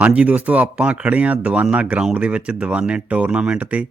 ਹਾਂਜੀ ਦੋਸਤੋ, ਆਪਾਂ ਖੜੇ ਆ ਦੀਵਾਨਾ ਗਰਾਊਂਡ ਦੇ ਵਿੱਚ, ਦੀਵਾਨੇ ਟੂਰਨਾਮੈਂਟ ਤੇ।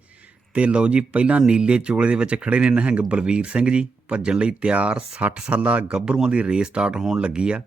ਤੇ ਲਓ ਜੀ, ਪਹਿਲਾਂ ਨੀਲੇ ਚੋਲੇ ਦੇ ਵਿੱਚ ਖੜੇ ਨੇ ਨਿਹੰਗ ਬਲਵੀਰ ਸਿੰਘ ਜੀ। ਭੱਜਣ ਲਈ ਤਿਆਰ 60 ਸਾਲਾ ਗੱਭਰੂਆਂ ਦੀ ਰੇਸ ਸਟਾਰਟ ਹੋਣ ਲੱਗੀ ਆ।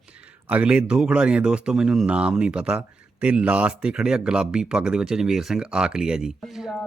ਅਗਲੇ ਦੋ ਖਿਡਾਰੀਆਂ ਦੋਸਤੋ, ਮੈਨੂੰ ਨਾਮ ਨਹੀਂ ਪਤਾ। ਤੇ ਲਾਸਟ ਤੇ ਖੜੇ ਆ ਗੁਲਾਬੀ ਪੱਗ ਦੇ ਵਿੱਚ ਜਮੇਰ ਸਿੰਘ ਆਕਲੀਆ ਜੀ।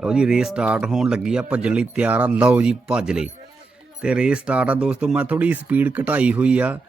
ਲਓ ਜੀ ਰੇਸ ਸਟਾਰਟ ਹੋਣ ਲੱਗੀ ਆ, ਭੱਜਣ ਲਈ ਤਿਆਰ ਆ। ਲਓ ਜੀ, ਭੱਜ ਲਈ ਤੇ ਰੇਸ ਸਟਾਰਟ ਆ ਦੋਸਤੋ, ਮੈਂ ਥੋੜੀ ਸਪੀਡ ਘਟਾਈ ਹੋਈ ਆ।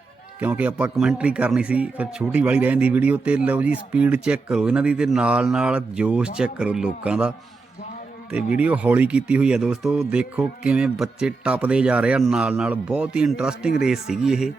ਕਿਉਂਕਿ ਆਪਾਂ ਕਮੈਂਟਰੀ ਕਰਨੀ ਸੀ, ਫਿਰ ਛੋਟੀ ਵਾਲੀ ਰਹਿੰਦੀ ਵੀਡੀਓ ਤੇ ਲਓ ਜੀ ਸਪੀਡ ਚੈੱਕ ਕਰੋ ਇਹਨਾਂ ਦੀ ਤੇ ਨਾਲ ਨਾਲ ਜੋਸ਼ ਚੈੱਕ ਕਰੋ ਲੋਕਾਂ ਦਾ। ਤੇ ਵੀਡੀਓ ਹੌਲੀ ਕੀਤੀ ਹੋਈ ਆ ਦੋਸਤੋ, ਦੇਖੋ ਕਿਵੇਂ ਬੱਚੇ ਟੱਪਦੇ ਜਾ ਰਹੇ ਆ, ਨਾਲ ਨਾਲ ਬਹੁਤ ਹੀ ਇੰਟਰਸਟਿੰਗ ਰੇਸ ਸੀਗੀ ਇਹ।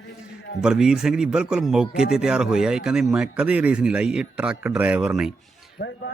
ਬਲਵੀਰ ਸਿੰਘ ਜੀ ਬਿਲਕੁਲ ਮੌਕੇ ਤੇ ਤਿਆਰ ਹੋਏ ਆ, ਇਹ ਕਹਿੰਦੇ ਮੈਂ ਕਦੇ ਰੇਸ ਨਹੀਂ ਲਾਈ, ਇਹ ਟਰੱਕ ਡਰਾਈਵਰ ਨੇ।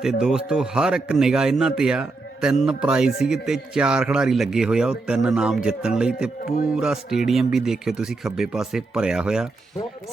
ਤੇ ਦੋਸਤੋ, ਹਰ ਇੱਕ ਨਿਗਾਹ ਇਹਨਾਂ ਤੇ ਆ ਤਿੰਨ ਪ੍ਰਾਈਜ਼ ਸੀਗੇ ਤੇ ਚਾਰ ਖਿਡਾਰੀ ਲੱਗੇ ਹੋਏ ਆ। ਉਹ ਤਿੰਨ ਨਾਮ ਜਿੱਤਣ ਲਈ ਤੇ ਪੂਰਾ ਸਟੇਡੀਅਮ ਵੀ ਦੇਖਿਓ ਤੁਸੀਂ ਖੱਬੇ ਪਾਸੇ ਭਰਿਆ ਹੋਇਆ।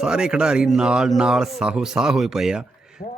ਸਾਰੇ ਖਿਡਾਰੀ ਨਾਲ ਨਾਲ ਸਾਹੋ ਸਾਹ ਹੋਏ ਪਏ ਆ।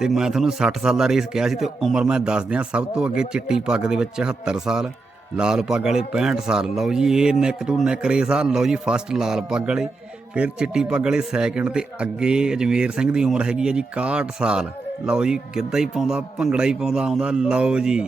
ਤੇ ਮੈਂ ਤੁਹਾਨੂੰ 60 ਸਾਲ ਦਾ ਰੇਸ ਕਿਹਾ ਸੀ ਤੇ ਉਮਰ ਮੈਂ ਦੱਸ ਦਿਆਂ, ਸਭ ਤੋਂ ਅੱਗੇ ਚਿੱਟੀ ਪੱਗ ਦੇ ਵਿੱਚ 74 ਸਾਲ, ਲਾਲ ਪੱਗ ਵਾਲੇ 65 ਸਾਲ। ਲਓ ਜੀ, ਇਹ ਨੈਕ ਟੂ ਨੈਕ ਰੇਸ ਆ। ਲਓ ਜੀ ਫਸਟ ਲਾਲ ਪੱਗ ਵਾਲੇ, ਫਿਰ ਚਿੱਟੀ ਪੱਗ ਵਾਲੇ ਸੈਕਿੰਡ ਤੇ ਅੱਗੇ ਅਜਮੇਰ ਸਿੰਘ ਦੀ ਉਮਰ ਹੈਗੀ ਆ ਜੀ 61 ਸਾਲ। ਲਓ ਜੀ, ਗਿੱਧਾ ਹੀ ਪਾਉਂਦਾ, ਭੰਗੜਾ ਹੀ ਪਾਉਂਦਾ, ਆਉਂਦਾ। ਲਓ ਜੀ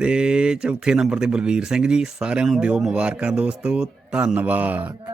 ਤੇ ਚੌਥੇ ਨੰਬਰ ਤੇ ਬਲਵੀਰ ਸਿੰਘ ਜੀ ਸਾਰਿਆਂ ਨੂੰ ਦਿਓ ਮੁਬਾਰਕਾਂ ਦੋਸਤੋ ਧੰਨਵਾਦ।